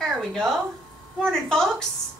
There we go. Morning, folks.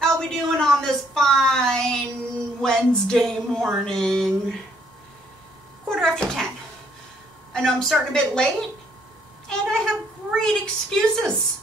How we doing on this fine Wednesday morning? Quarter after 10. I know I'm starting a bit late, and I have great excuses.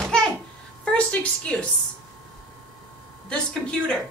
Okay, first excuse. This computer.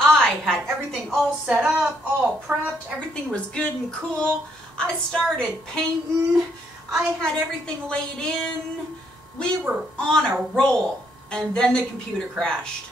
I had everything all set up, all prepped, everything was good and cool. I started painting, I had everything laid in. We were on a roll, and then the computer crashed.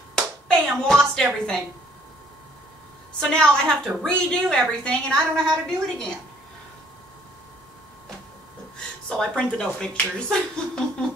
Bam, lost everything. So now I have to redo everything, and I don't know how to do it again. So I printed out pictures.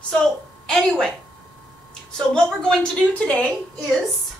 so, anyway, so what we're going to do today is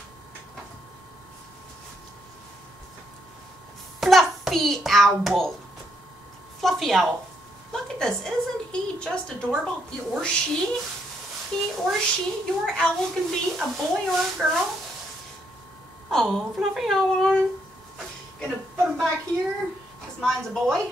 Fluffy Owl. Fluffy Owl. Look at this. Isn't he just adorable? He or she? He or she, your owl can be a boy or a girl. Oh, Fluffy Owl. Gonna put him back here because mine's a boy.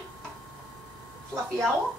Fluffy Owl.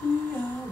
Fluffy Owl.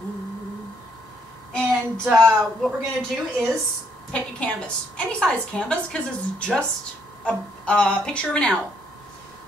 And uh, what we're gonna do is pick a canvas. Any size canvas because it's just a, a picture of an owl.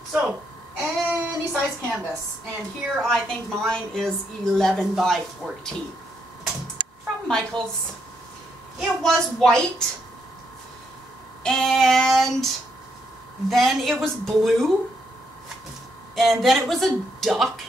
So, any size canvas. And here I think mine is 11 by 14. From Michaels. It was white. And then it was blue. And then it was a duck.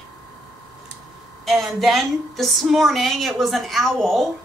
And then this morning it was an owl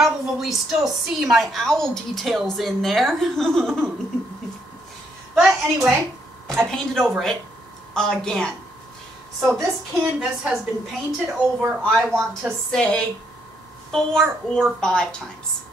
probably still see my owl details in there. but anyway, I painted over it again. So this canvas has been painted over, I want to say, four or five times.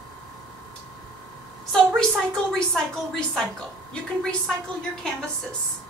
So recycle, recycle, recycle. You can recycle your canvases.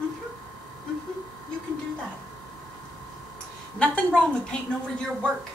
Mm-hmm. Mm-hmm. You can do that. Nothing wrong with painting over your work.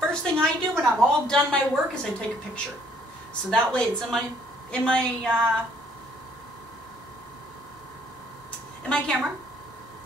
First thing I do when I'm all done my work is I take a picture. So that way it's in my in my uh, my camera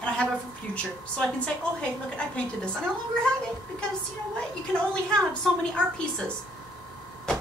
and I have it for future. So I can say, oh hey, look, I painted this. I no longer have it because you know what? You can only have so many art pieces.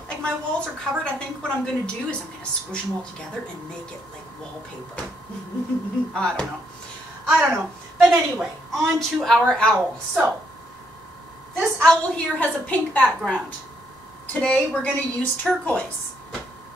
Like my walls are covered. I think what I'm going to do is I'm going to squish them all together and make it like wallpaper. I don't know. I don't know. But anyway, on to our owl. So this owl here has a pink background. Today we're going to use turquoise.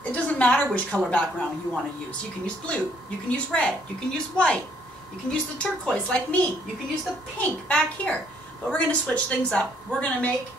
It doesn't matter which color background you want to use. You can use blue, you can use red, you can use white, you can use the turquoise like me, you can use the pink back here. But we're going to switch things up. We're going to make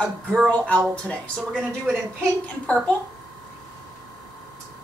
a girl owl today. So we're going to do it in pink and purple.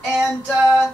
And uh,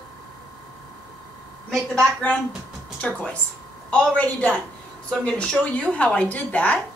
make the background turquoise. Already done. So I'm going to show you how I did that.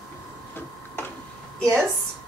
Is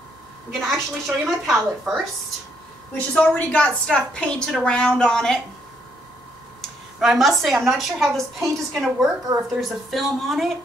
I'm going to actually show you my palette first, which has already got stuff painted around on it. Now I must say I'm not sure how this paint is going to work or if there's a film on it.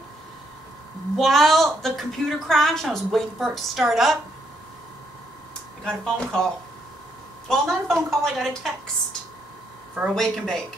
While the computer crashed, I was waiting for it to start up. I got a phone call. Well, not a phone call, I got a text for Awake and Bake.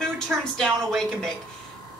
Who turns down Awake and Bake?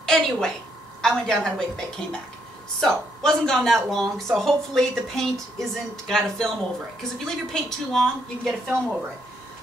Anyway, I went down, had a wake and bake, came back. So, wasn't gone that long, so hopefully the paint isn't got a film over it. Because if you leave your paint too long, you can get a film over it.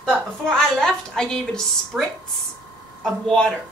But before I left, I gave it a spritz of water.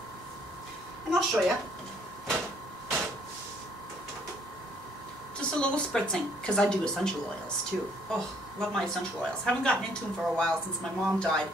And I'll show you. Just a little spritzing, because I do essential oils too. Oh, love my essential oils. Haven't gotten into them for a while since my mom died,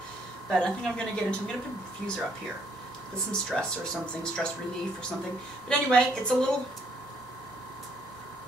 but I think I'm going to get into them. I'm going to put a diffuser up here with some stress or something, stress relief or something. But anyway, it's a little,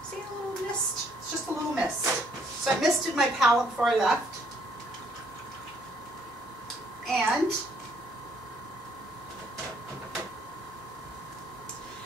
see a little mist? It's just a little mist. So I misted my palette before I left. And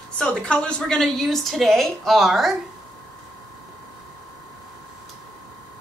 so the colors we're going to use today are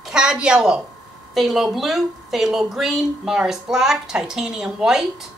Cad Yellow, Phthalo Blue, Phthalo Green, Mars Black, Titanium White,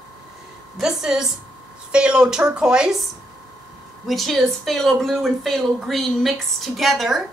this is phthalo turquoise, which is phthalo blue and phthalo green mixed together.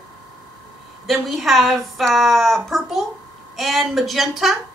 Then we have uh, purple and magenta.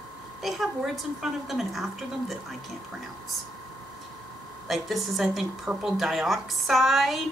They have words in front of them and after them that I can't pronounce. Like this is, I think, purple dioxide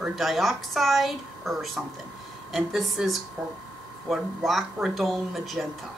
or dioxide or something. And this is quadradone magenta.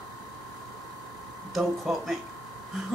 Don't quote me.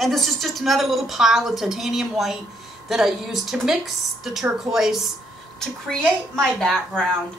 and this is just another little pile of titanium white that I used to mix the turquoise to create my background,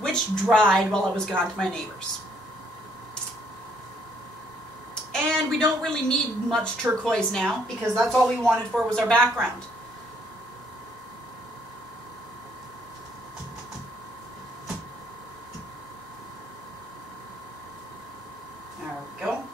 which dried while I was gone to my neighbor's. And we don't really need much turquoise now because that's all we wanted for was our background. There we go.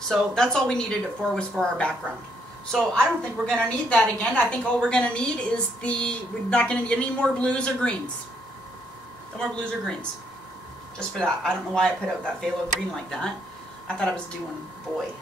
So that's all we needed it for was for our background. So I don't think we're going to need that again. I think all we're going to need is the, we're not going to need any more blues or greens. No more blues or greens just for that. I don't know why I put out that phthalo green like that. I thought I was doing boy.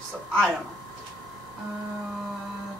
So I don't know. Uh,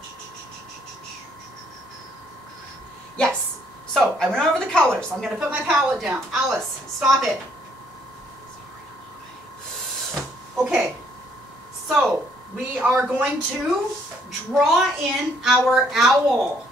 yes. So I went over the colors. I'm going to put my palette down. Alice, stop it. Okay. So we are going to draw in our owl.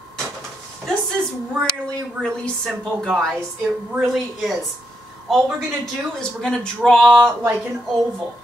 This is really, really simple, guys. It really is. All we're going to do is we're going to draw like an oval.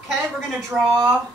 Okay, we're going to draw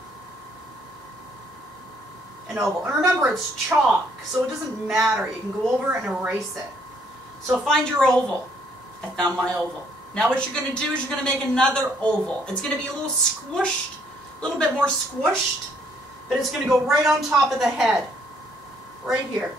an oval. And remember, it's chalk, so it doesn't matter. You can go over and erase it. So find your oval. I found my oval. Now what you're going to do is you're going to make another oval. It's going to be a little squished, a little bit more squished, but it's going to go right on top of the head. Right here.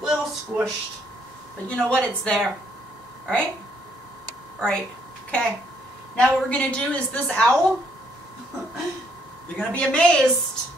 Little squished. But you know what? It's there. Right? Right. Okay. Now what we're going to do is this owl, you're going to be amazed,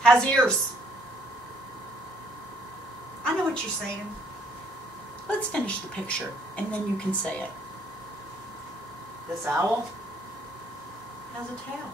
has ears. I know what you're saying. Let's finish the picture and then you can say it. This owl has a tail.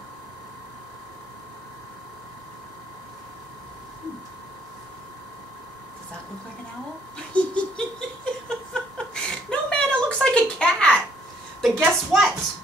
Hmm. Does that look like an owl? no, man, it looks like a cat. But guess what?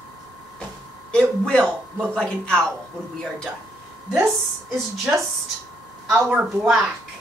It will look like an owl when we are done. This is just our black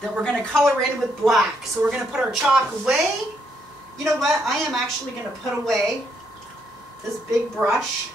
that we're going to color in with black. So we're going to put our chalk away. You know what? I am actually going to put away this big brush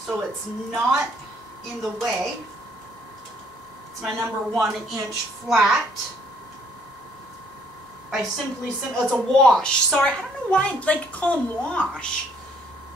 so it's not in the way. It's my number one inch flat. I simply, sim it's a wash. Sorry, I don't know why I like to call them wash.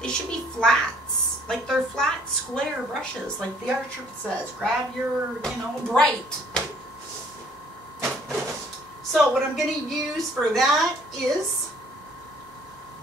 They should be flats. Like they're flat, square brushes, like the art archer says. Grab your, you know, bright. So what I'm going to use for that is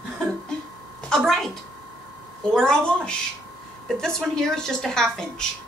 a bright or a wash. But this one here is just a half inch.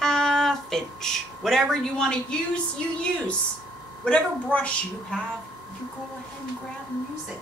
Half inch. Whatever you want to use, you use. Whatever brush you have, you go ahead and grab and use it.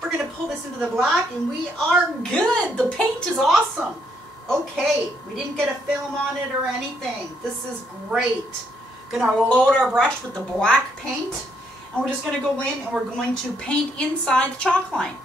We're going to pull this into the black and we are good. The paint is awesome. Okay, we didn't get a film on it or anything. This is great. Gonna load our brush with the black paint and we're just gonna go in and we're going to paint inside the chalk line.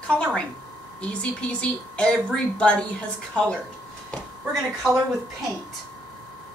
Coloring. Easy peasy, everybody has colored. We're gonna color with paint.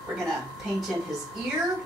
We're gonna paint in his ear,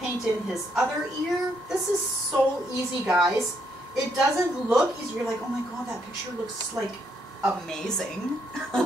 paint in his other ear. This is so easy, guys. It doesn't look easy. You're like, oh my God, that picture looks like amazing.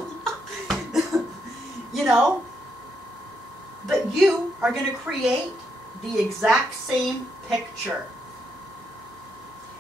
you know? But you are to create the exact same picture.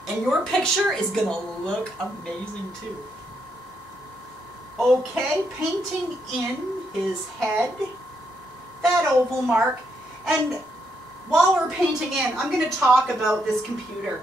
And your picture is going to look amazing too. Okay, painting in his head, that oval mark, and while we're painting in, I'm going to talk about this computer.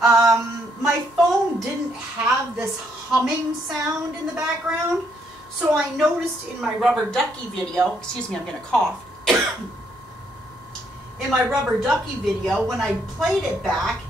Um, my phone didn't have this humming sound in the background, so I noticed in my rubber ducky video, excuse me, I'm going to cough. in my rubber ducky video, when I played it back,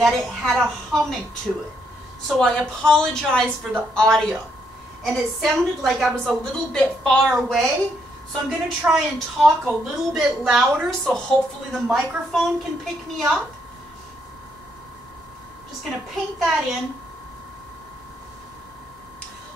that it had a humming to it. So I apologize for the audio. And it sounded like I was a little bit far away, so I'm going to try and talk a little bit louder so hopefully the microphone can pick me up. Just going to paint that in.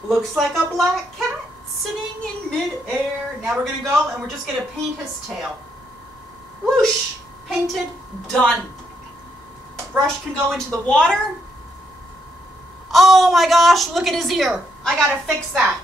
Looks like a black cat sitting in midair. Now we're gonna go and we're just gonna paint his tail. Whoosh, painted, done. Brush can go into the water. Oh my gosh, look at his ear. I gotta fix that.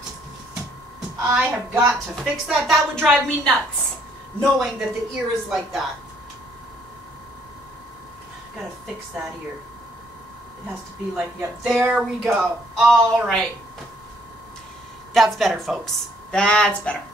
I have got to fix that. That would drive me nuts, knowing that the ear is like that. Gotta fix that ear. It has to be like, yeah, there we go. All right. That's better, folks. That's better.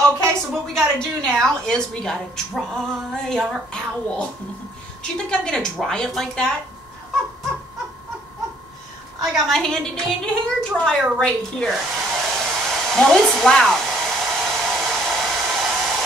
Okay, so what we gotta do now is we gotta dry our owl. do you think I'm gonna dry it like that? I got my handy dandy hair dryer right here. Now it's loud.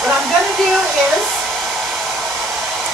What I'm gonna do is,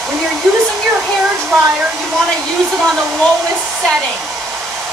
when you're using your hair dryer, you wanna use it on the lowest setting.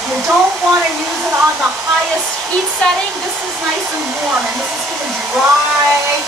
You don't wanna use it on the highest heat setting. This is nice and warm, and this is gonna dry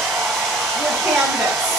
your canvas.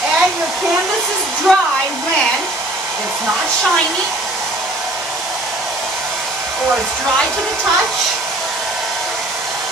And your canvas is dry when it's not shiny, or it's dry to the touch,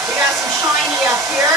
we got some shiny up here.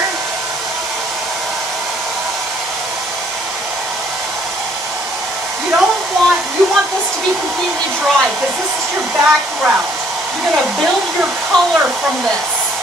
You don't want, you want this to be completely dry because this is your background. You're going to build your color from this.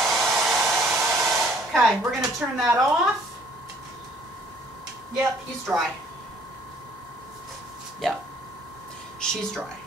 Okay, we're going to turn that off. Yep, he's dry. Yep, she's dry.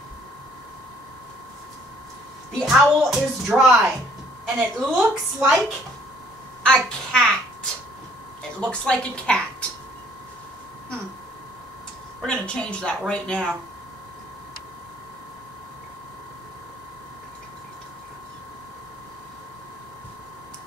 The owl is dry and it looks like a cat. It looks like a cat. Hmm. We're going to change that right now.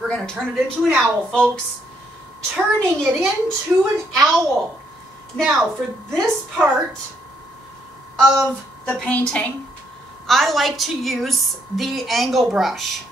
We're going to turn it into an owl, folks. Turning it into an owl. Now, for this part of the painting, I like to use the angle brush.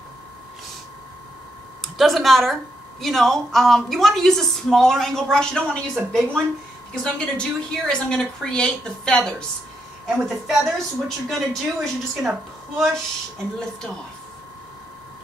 Doesn't matter. You know, um, you want to use a smaller angle brush. You don't want to use a big one because what I'm going to do here is I'm going to create the feathers. And with the feathers, what you're going to do is you're just going to push and lift off.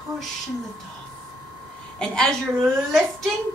Push and lift off. And as you're lifting,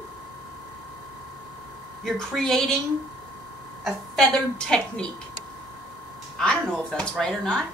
you're creating a feathered technique. I don't know if that's right or not.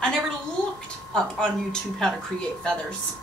I never looked up on YouTube how to create feathers.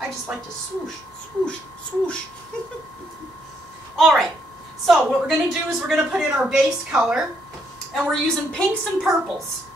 I just like to swoosh, swoosh, swoosh. All right, so what we're gonna do is we're gonna put in our base color and we're using pinks and purples.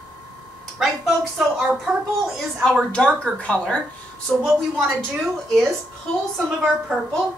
Right, folks? So our purple is our darker color. So what we want to do is pull some of our purple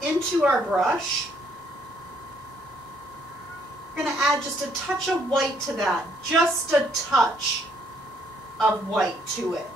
into our brush. We're going to add just a touch of white to that. Just a touch of white to it.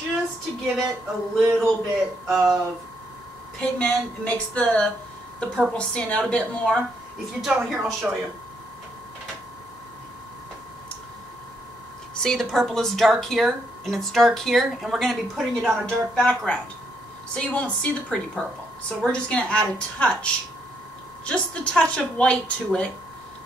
just to give it a little bit of pigment. It makes the, the purple stand out a bit more. If you don't, here, I'll show you. See, the purple is dark here, and it's dark here, and we're going to be putting it on a dark background. So you won't see the pretty purple. So we're just going to add a touch, just the touch of white to it,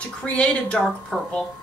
to create a dark purple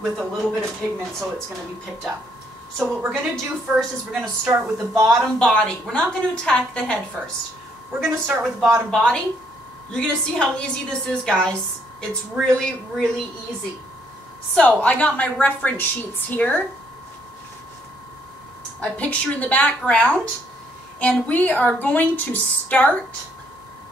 with a little bit of pigment so it's going to be picked up. So what we're going to do first is we're going to start with the bottom body. We're not going to attack the head first. We're going to start with the bottom body. You're going to see how easy this is, guys. It's really, really easy. So I got my reference sheets here. A picture in the background. And we are going to start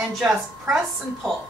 and just press and pull.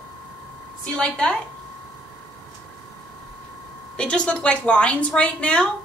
See like that? They just look like lines right now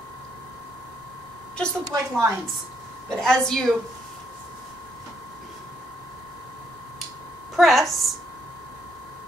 just look like lines. But as you press,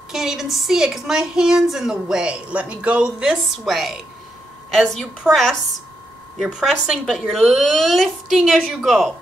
can't even see it because my hand's in the way. Let me go this way. As you press, you're pressing, but you're lifting as you go.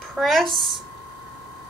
Press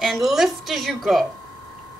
and lift as you go.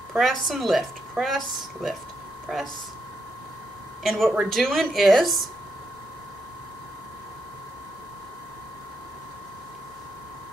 Press and lift, press, lift, press. And what we're doing is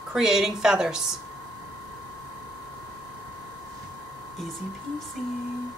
creating feathers. Easy peasy,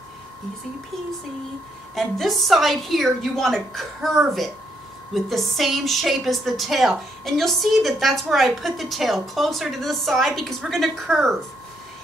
easy peasy. And this side here, you want to curve it. With the same shape as the tail. And you'll see that that's where I put the tail closer to the side because we're gonna curve.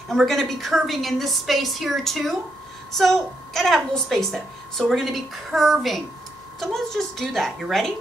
And we're gonna be curving in this space here too. So gotta have a little space there. So we're gonna be curving. So let's just do that. You ready?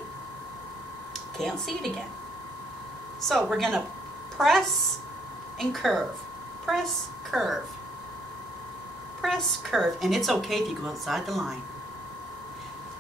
Can't see it again. So we're gonna press and curve. Press, curve. Press, curve. And it's okay if you go outside the line.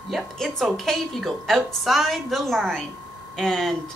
Yep, it's okay if you go outside the line. And,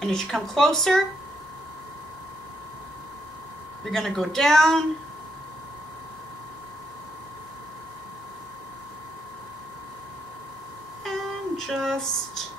and as you come closer, you're gonna go down. And just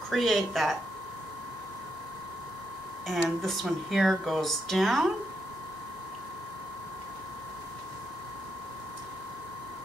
create that. And this one here goes down.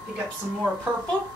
Pick up some more purple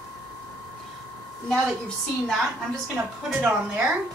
now that you've seen that, I'm just going to put it on there.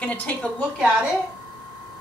going to take a look at it,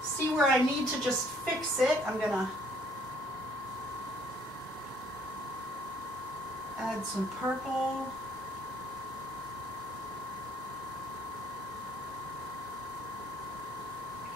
see where I need to just fix it. I'm going to add some purple.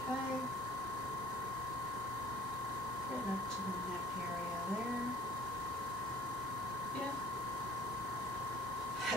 Okay. Get up to the neck area there.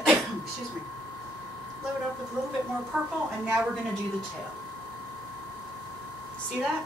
Yeah. Excuse me up with a little bit more purple, and now we're going to do the tail. See that?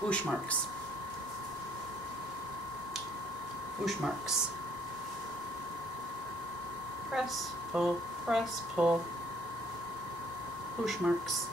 Whoosh marks. Whoosh marks. Press, pull, press, pull. Whoosh marks.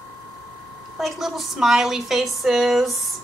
Like little smiley faces.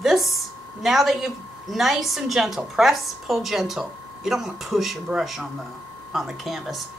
This, now that you've nice and gentle, press, pull, gentle. You don't want to push your brush on the on the canvas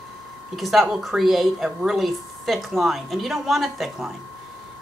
because that will create a really thick line. And you don't want a thick line.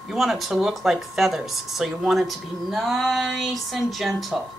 You want it to look like feathers. So you want it to be nice and gentle.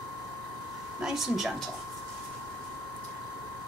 Nice and gentle.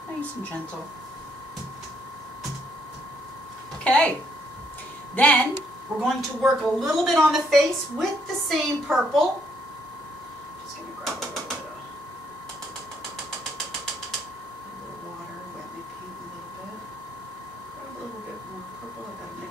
Nice and gentle. Okay. Then we're going to work a little bit on the face with the same purple. Just going to grab a little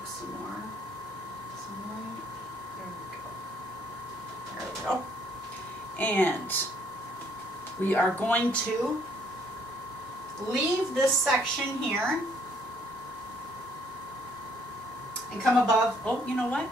some more. Some white. And we are going to leave this section here and come above. Oh, you know what?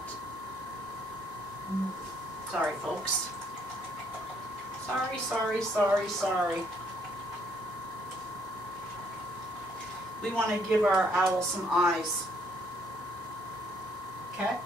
Sorry, folks. Sorry, sorry, sorry, sorry. We want to give our owl some eyes. Okay.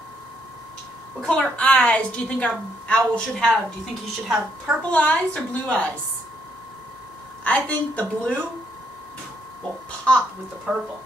What color eyes do you think our owl should have? Do you think he should have purple eyes or blue eyes? I think the blue will pop with the purple.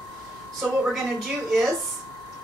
So what we're going to do is,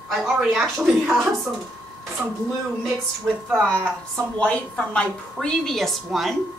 I already actually have some, some blue mixed with uh, some white from my previous one.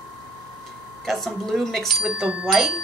Got some blue mixed with the white.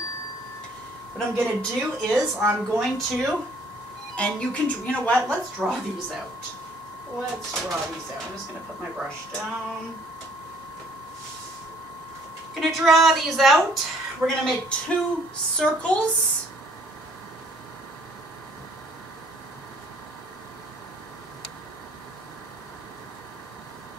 What I'm going to do is I'm going to, and you can, you know what, let's draw these out. Let's draw these out. I'm just going to put my brush down. Going to draw these out. We're going to make two circles.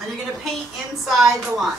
And you're going to paint inside the line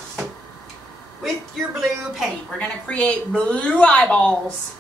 with your blue paint. We're going to create blue eyeballs.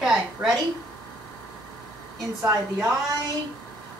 Okay, ready? Inside the eye.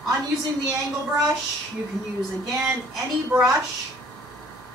I'm using the angle brush, you can use, again, any brush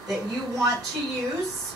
that you want to use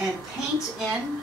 and paint in.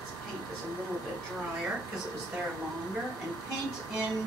This paint is a little bit drier because it was there longer. And paint in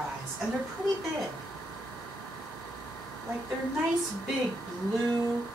eyes. And they're pretty big. Like they're nice big blue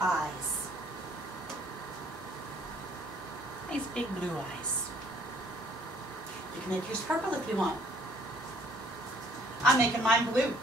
eyes. Nice big blue eyes. You can make yours purple if you want. I'm making mine blue.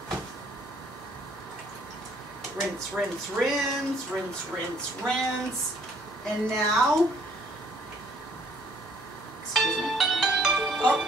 Rinse, rinse, rinse, rinse, rinse, rinse. And now,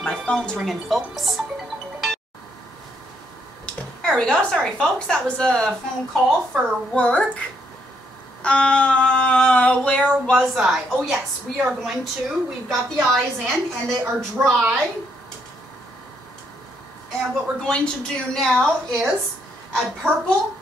my phone's ringing, folks. There we go. Sorry, folks. That was a phone call for work. Uh, where was I? Oh, yes. We are going to, we've got the eyes in and they are dry. And what we're going to do now is add purple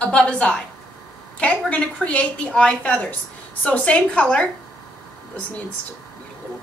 above his eye. Okay, we're going to create the eye feathers. So same color. This needs to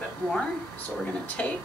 bit more. So we're going to take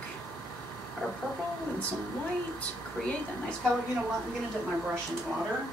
our purple and some white, create that nice color. You know what, I'm going to dip my brush in water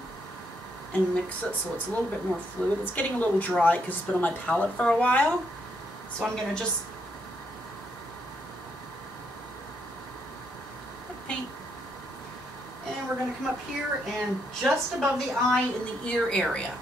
and mix it so it's a little bit more fluid. It's getting a little dry because it's been on my palette for a while. So I'm going to just paint. And we're going to come up here and just above the eye in the ear area.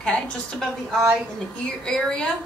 Okay, just above the eye in the ear area,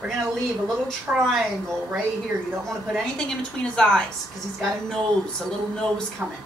we're going to leave a little triangle right here. You don't want to put anything in between his eyes because he's got a nose, a little nose coming.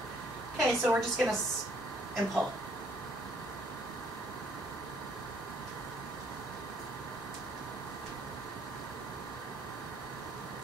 Okay, so we're just going to and pull.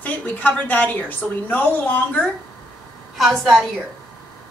See, we covered that ear. So we no longer has that ear.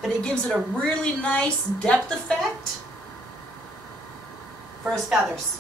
But it gives it a really nice depth effect for his feathers.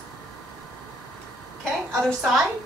Okay, other side.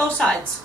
Both sides.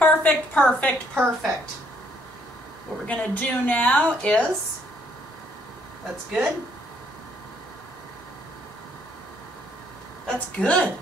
Perfect, perfect, perfect. What we're going to do now is, that's good. That's good.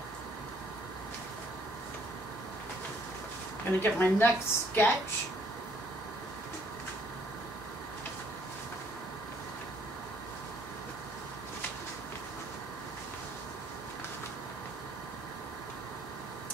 I'm going to get my next sketch.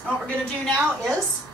What we're going to do now is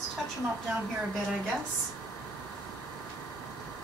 just touch them up down here a bit, I guess.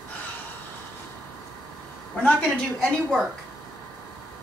We're not going to do any work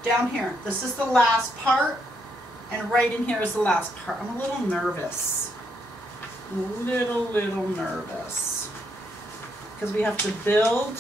down here. This is the last part, and right in here is the last part. I'm a little nervous. A little, little nervous. Because we have to build,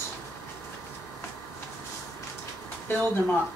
build them up.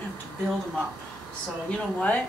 Have to build them up. So, you know what?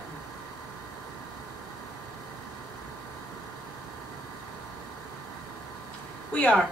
We are.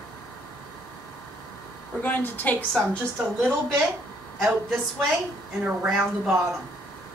We're going to take some, just a little bit, out this way and around the bottom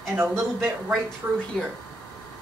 and a little bit right through here.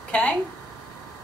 Okay?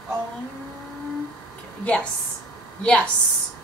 Um. Yes. Yes.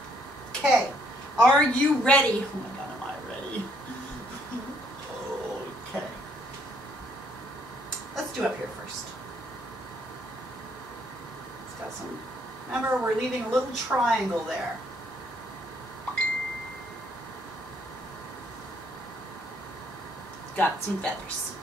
Okay. Are you ready? Oh my God, am I ready? okay. Let's do up here first. It's got some, remember we're leaving a little triangle there. got some feathers.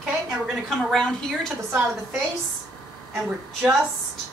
Okay, now we're going to come around here to the side of the face and we're just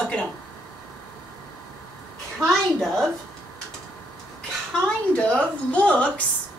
Look at him. Kind of, kind of looks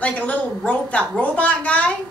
like a little rope, that robot guy.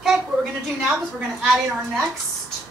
Okay, what we're going to do now is we're going to add in our next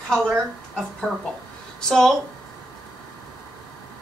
color of purple. So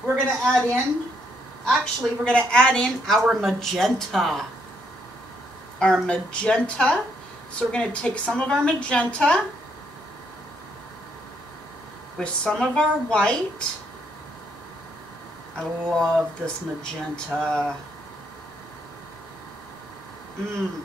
we're going to add in, actually we're going to add in our magenta our magenta. So we're going to take some of our magenta with some of our white. I love this magenta. Mmm.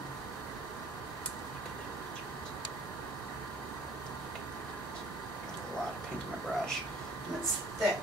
My brush. and it's thick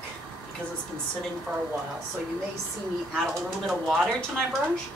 because it's been sitting for a while. So you may see me add a little bit of water to my brush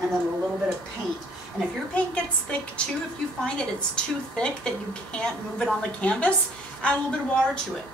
and then a little bit of paint. And if your paint gets thick too, if you find that it's too thick that you can't move it on the canvas, add a little bit of water to it.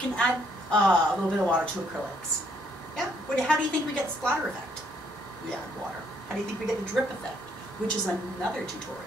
You can add uh, a little bit of water to acrylics. Yeah, what, how do you think we get the splatter effect? We add water. How do you think we get the drip effect? Which is another tutorial.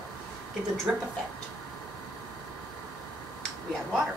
Get the drip effect. We add water.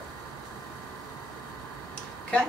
Okay?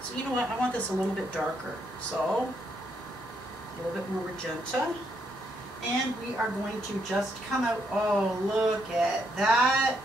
So you know what, I want this a little bit darker. So, a little bit more magenta. And we are going to just come out, oh, look at that.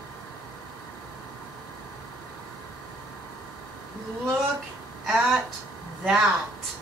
Look at that.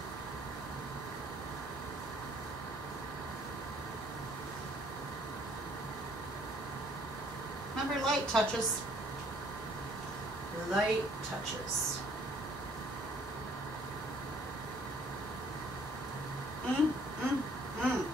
Remember light touches. Light touches. Mm, mm, mm.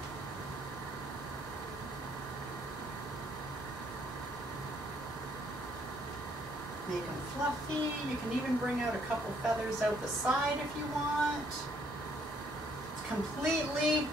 Make them fluffy. You can even bring out a couple feathers out the side if you want. It's completely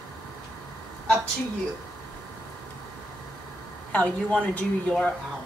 up to you how you want to do your owl.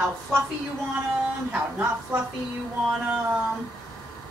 How fluffy you want them, how not fluffy you want them,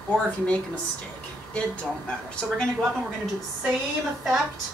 or if you make a mistake. It don't matter. So we're going to go up and we're going to do the same effect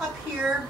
up here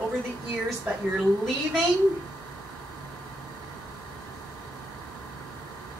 over the ears, but you're leaving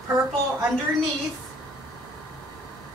purple underneath.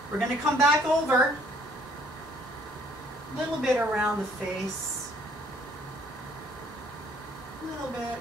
We're going to come back over a little bit around the face, a little bit,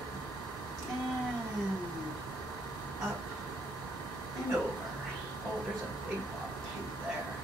and up and over. Oh, there's a big blob of paint there.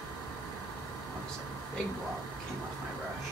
Oops, a big blob came off my brush.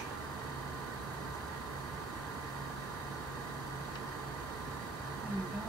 There you go.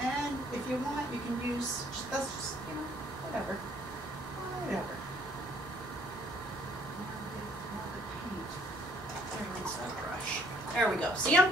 And if you want, you can use, just, that's just, you know, whatever. Whatever. There we go. See them?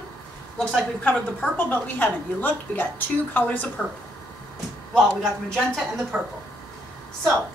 Looks like we've covered the purple, but we haven't. You looked, we got two colors of purple. Well, we got the magenta and the purple. So,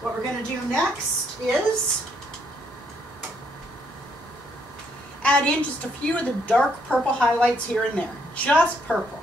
what we're going to do next is add in just a few of the dark purple highlights here and there. Just purple.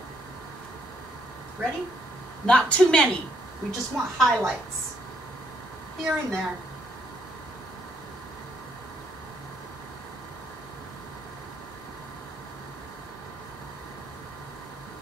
Ready? Not too many. We just want highlights here and there.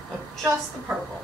But just the purple.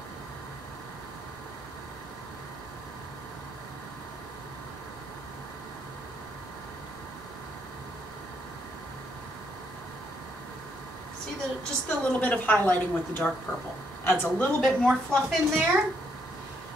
See the, just a little bit of highlighting with the dark purple. Adds a little bit more fluff in there.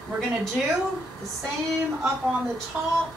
We're gonna do the same up on the top.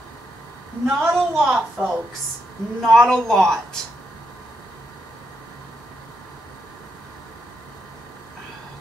Not a lot, folks. Not a lot.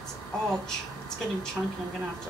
It's Oh, all, it's getting chunky. I'm gonna have to,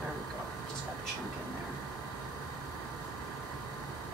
there we go. Just got a chunk in there.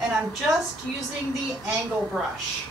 And I'm just using the angle brush.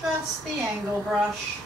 Just the angle brush.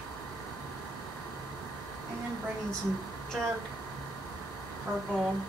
And bringing some dark purple.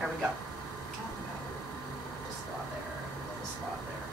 There we go. Oh, no. Little spot there, a little spot there.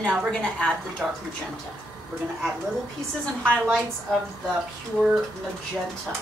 And now we're gonna add the dark magenta. We're gonna add little pieces and highlights of the pure magenta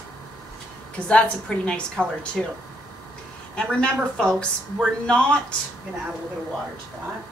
because that's a pretty nice color too. And remember folks, we're not, I'm gonna add a little bit of water to that.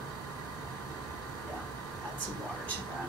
Yeah, add some water to that.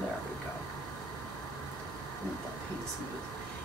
There we go. Make that paint smooth.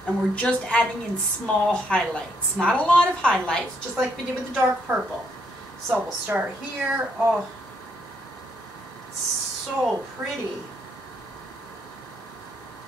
And we're just adding in small highlights. Not a lot of highlights, just like we did with the dark purple. So we'll start here. Oh, so pretty.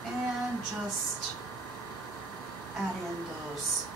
And just add in those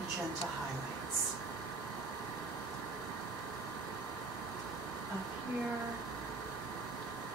magenta highlights. Up here,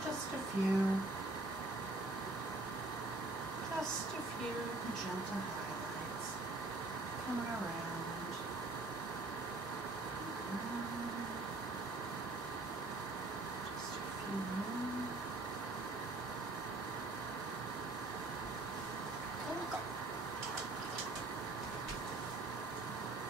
just a few, just a few magenta highlights coming around.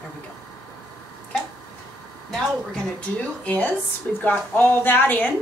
There we go. Okay. Now what we're going to do is, we've got all that in.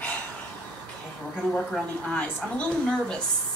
we're going to work around the eyes. I'm a little nervous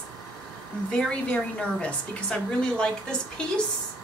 I'm very, very nervous because I really like this piece.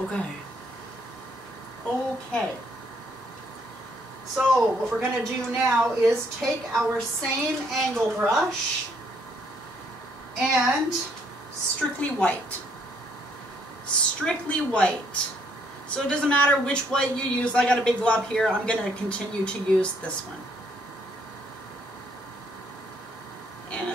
Okay. Okay. So what we're going to do now is take our same angle brush and strictly white. Strictly white. So it doesn't matter which white you use. I got a big glob here. I'm going to continue to use this one.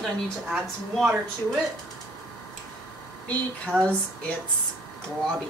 I need to add some water to it because it's globby.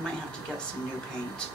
Might have to get some new paint.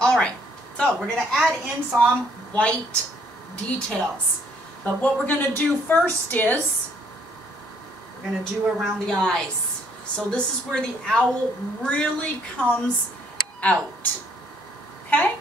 All right, so we're gonna add in some white details. But what we're gonna do first is, we're gonna do around the eyes. So this is where the owl really comes out, okay?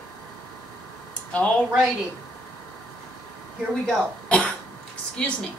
All righty, here we go. Excuse me.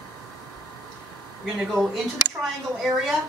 We're gonna go into the triangle area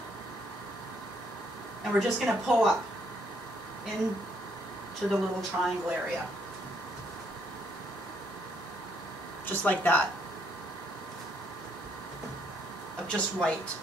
and we're just gonna pull up into the little triangle area. Just like that. Of just white.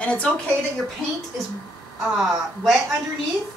And it's okay that your paint is uh, wet underneath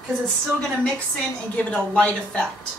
because it's still going to mix in and give it a light effect.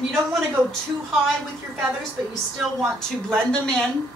You don't want to go too high with your feathers, but you still want to blend them in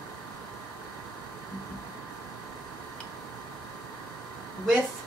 with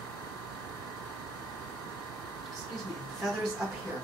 excuse me, feathers up here.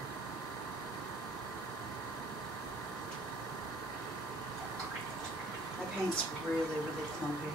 My paint's really, really clumpy.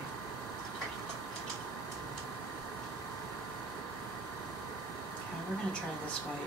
Okay, we're going to try this white.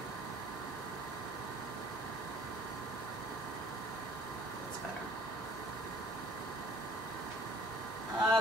That's better.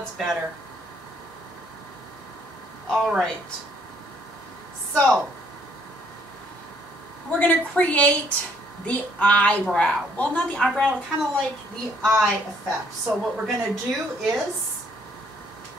That's better. All right. So, we're going to create the eyebrow. Well, not the eyebrow, kind of like the eye effect. So what we're going to do is,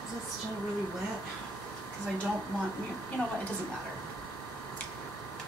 is it still really wet? Because I don't want, you know what, it doesn't matter.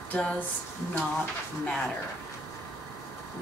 Does not matter.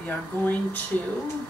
We are going to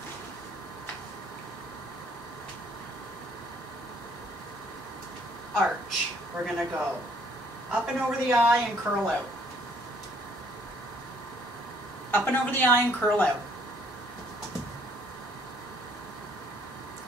We're going to go up and over the eye and curl out up and over the eye and curl out.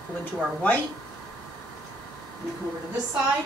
Go into our white. To come over to this side.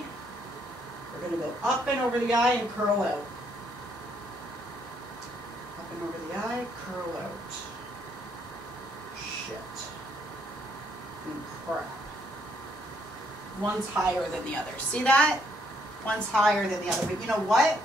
We're going to go up and over the eye and curl out. Up and over the eye, curl out. Shit. And crap. One's higher than the other. See that? One's higher than the other. But you know what?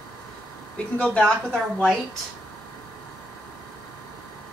We can go back with our white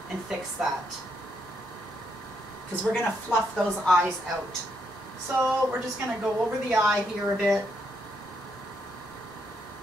and fix that. Because we're going to fluff those eyes out. So we're just going to go over the eye here a bit.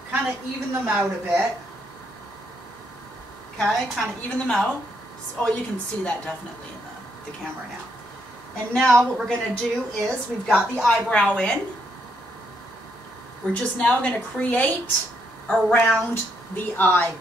Kind of even them out a bit. Okay, kind of even them out. Oh, you can see that definitely in the, the camera now. And now what we're going to do is we've got the eyebrow in. We're just now going to create around the eye.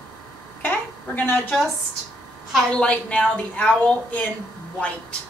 Okay, we're going to just highlight now the owl in white.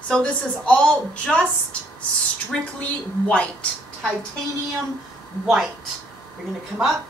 So this is all just strictly white, titanium white. We're going to come up,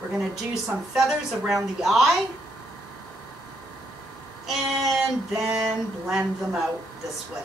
we're going to do some feathers around the eye, and then blend them out this way.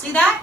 See that?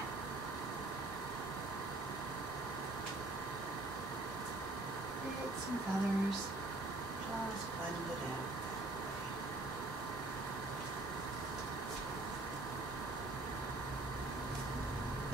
some feathers, just blend it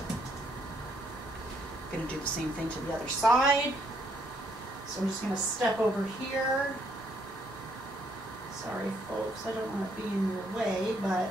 out Going to do the same thing to the other side. So I'm just going to step over here. Sorry folks, I don't want to be in your way, but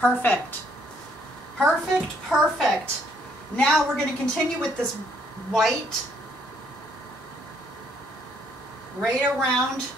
Perfect. Perfect, perfect. Now we're going to continue with this white right around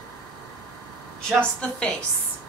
just the face.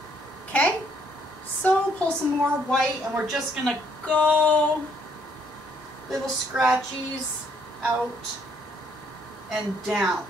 Okay? So pull some more white and we're just going to go little scratchies out and down.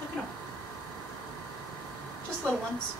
Look at them. Just little ones.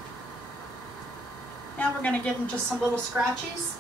Now we're going to give them just some little scratchies.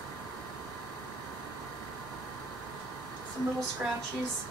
Some little scratchies.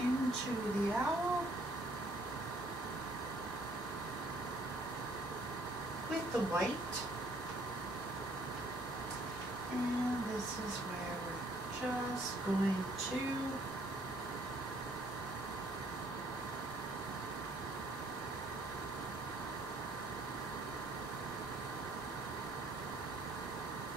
Into the owl. With the white. And this is where we're just going to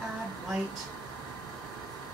add white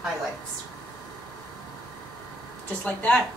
highlights. Just like that.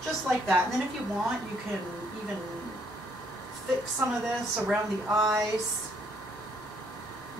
Just like that. And then if you want, you can even fix some of this around the eyes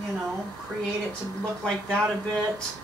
you know, create it to look like that a bit.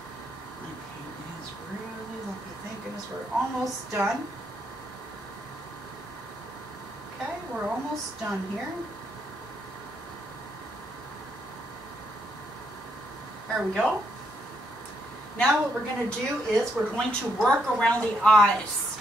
My paint is really lucky. Thank goodness we're almost done. Okay, we're almost done here. There we go. Now what we're going to do is we're going to work around the eyes.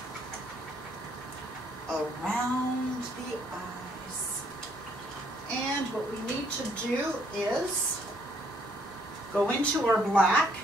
Around the eyes. And what we need to do is go into our black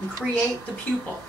and create the pupil.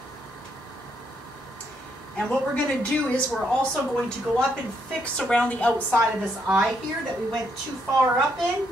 And what we're going to do is we're also going to go up and fix around the outside of this eye here that we went too far up in.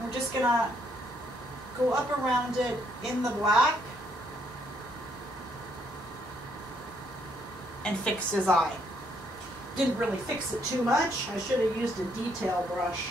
We're just going to go up around it in the black and fix his eye. Didn't really fix it too much. I should have used a detail brush.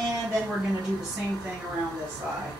And then we're going to do the same thing around this eye.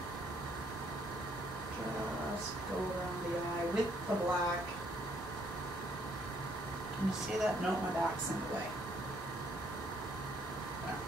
Just go around the eye with the black. Can you see that? No, my back's in the way.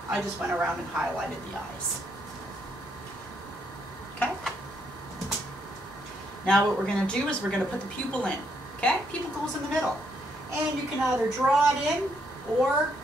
I just went around and highlighted the eyes. Okay? Now what we're going to do is we're going to put the pupil in. Okay? Pupil goes in the middle. And you can either draw it in or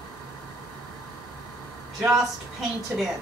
just paint it in.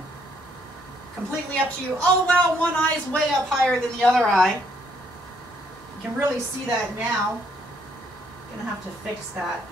Completely up to you. Oh well, one eye is way up higher than the other eye. You can really see that now. Gonna have to fix that.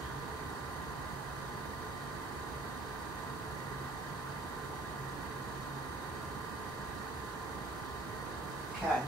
Okay.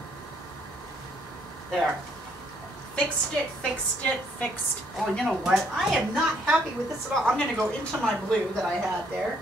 There. Fixed it, fixed it, fixed. Oh, you know what? I am not happy with this at all. I'm going to go into my blue that I had there.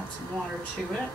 Add some water to it.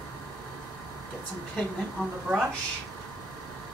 Get some pigment on the brush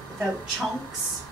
without chunks.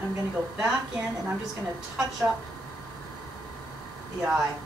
I'm going to go back in and I'm just going to touch up the eye.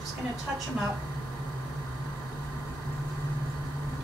Just going to touch them up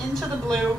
into the blue.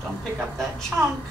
Don't pick up that chunk.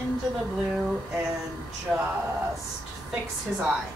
Into the blue and just fix his eye.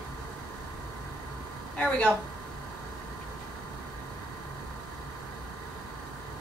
There we go.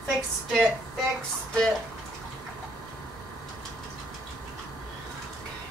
Fixed it, fixed it. Okay.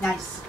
Nice.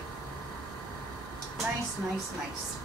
Nice, nice, nice.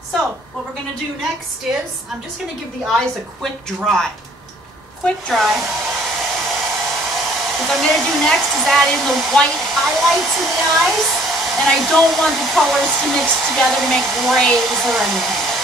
So what we're going to do next is, I'm just going to give the eyes a quick dry. Quick dry. What I'm going to do next is add in the white highlights in the eyes. And I don't want the colors to mix together to make grays or anything.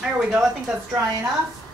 There we go. I think that's dry enough.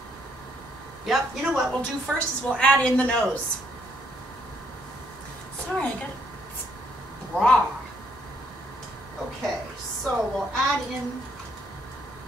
Yep, you know what we'll do first is we'll add in the nose. Sorry, I got it. bra. Okay, so we'll add in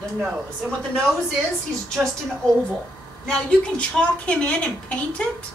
the nose. And what the nose is, he's just an oval. Now you can chalk him in and paint it,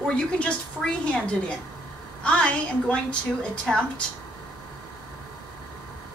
or you can just freehand it in. I am going to attempt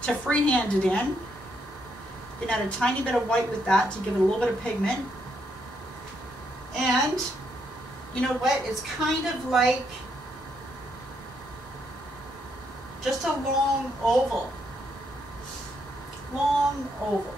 to freehand it in. Then add a tiny bit of white with that to give it a little bit of pigment. And you know what? It's kind of like just a long oval. Long oval.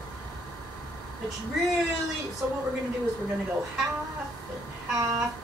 It's really, so what we're going to do is we're going to go half and half.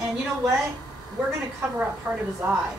And you know what? We're going to cover up part of his eye.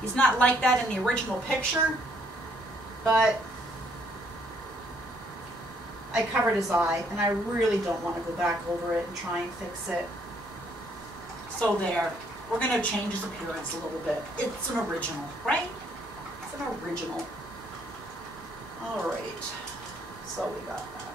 He's not like that in the original picture, but I covered his eye and I really don't want to go back over it and try and fix it. So there, we're going to change his appearance a little bit. It's an original, right? It's an original. All right. So we got that.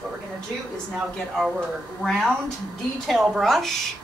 What we're going to do is now get our round detail brush.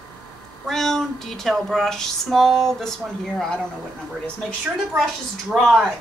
Round detail brush, small, this one here, I don't know what number it is. Make sure the brush is dry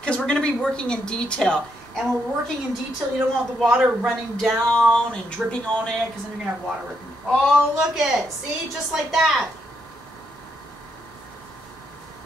because we're going to be working in detail. And we're working in detail, you don't want the water running down and dripping on it because then you're going to have water. Oh, look it. See, just like that.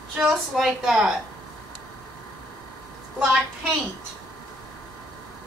Just like that. Black paint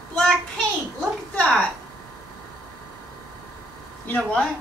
black paint. Look at that. You know what?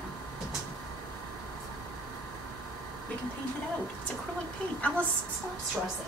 We can paint it out. It's acrylic paint. Alice, stop stressing.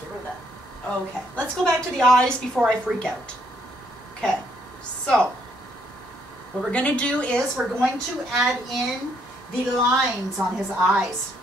Get rid of that. Okay, let's go back to the eyes before I freak out. Okay, so what we're going to do is we're going to add in the lines on his eyes.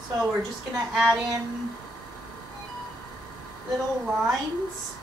So we're just going to add in little lines.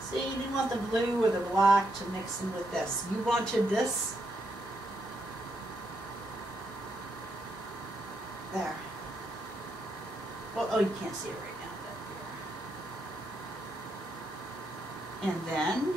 See, you didn't want the blue or the black to mix in with this. You wanted this. There. Well, oh, you can't see it right now, but here. And then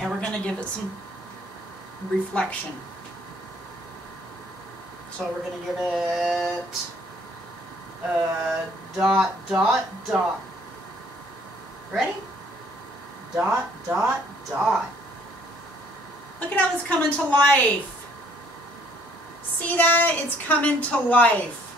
and we're going to give it some reflection. So we're going to give it a dot, dot, dot. Ready? Dot, dot, dot. Look at how it's coming to life. See that? It's coming to life.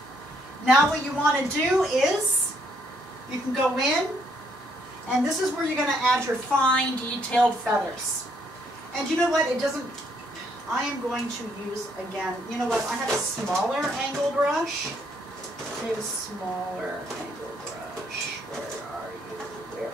Now what you want to do is you can go in and this is where you're going to add your fine detailed feathers. And you know what? It doesn't, I am going to use, again, you know what? I have a smaller angle brush. I a smaller angle brush. Where are you? Where?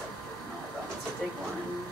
No, that's a big one.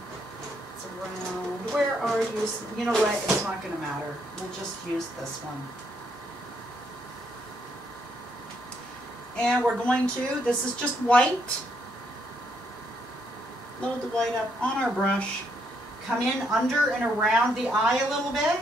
It's around. Where are you? You know what? It's not going to matter. We'll just use this one. And we're going to, this is just white load the white up on our brush, come in under and around the eye a little bit,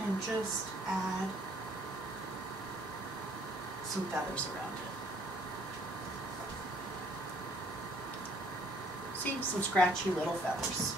and just add some feathers around it. See, some scratchy little feathers.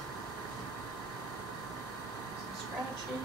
Some scratchy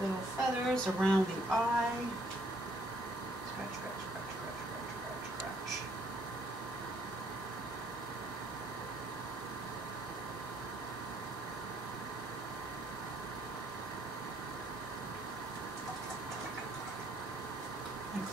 little feathers around the eye.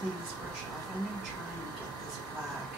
This brush off. I'm going to try and get this black.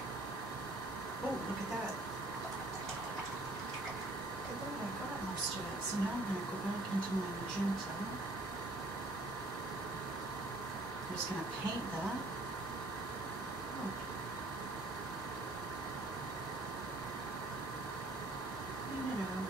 Oh, look at that. Look at that, I got most of it. So now I'm going to go back into my magenta. I'm just going to paint that. Oh. Paint it out.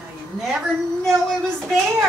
Now you never know it was there.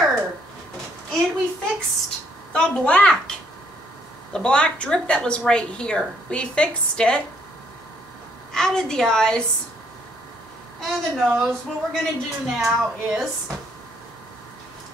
Fixed the black. The black drip that was right here. We fixed it. added the eyes and the nose. What we're going to do now is,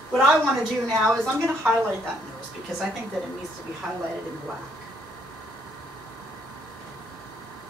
what I want to do now is I'm going to highlight that nose because I think that it needs to be highlighted in black.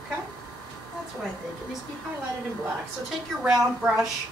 Okay? That's what I think. It needs to be highlighted in black. So take your round brush.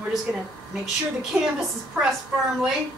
We're just going to make sure the canvas is pressed firmly.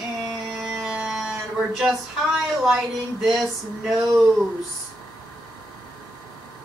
And we're just highlighting this nose.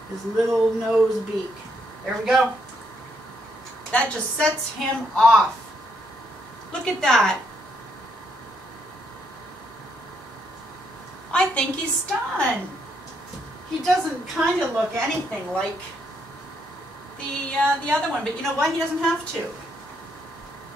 His little nose beak. There we go. That just sets him off. Look at that. I think he's done. He doesn't kind of look anything like the uh, the other one, but you know what? He doesn't have to.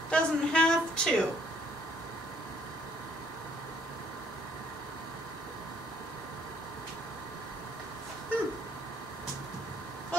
Doesn't have to.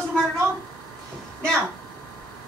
Wasn't hard at all. Now,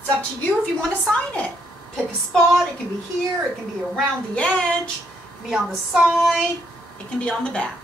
it's up to you if you want to sign it. Pick a spot. It can be here. It can be around the edge. It can be on the side. It can be on the back.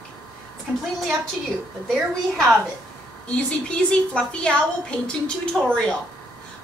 It's completely up to you. But there we have it. Easy peasy fluffy owl painting tutorial.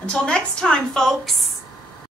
Until next time, folks.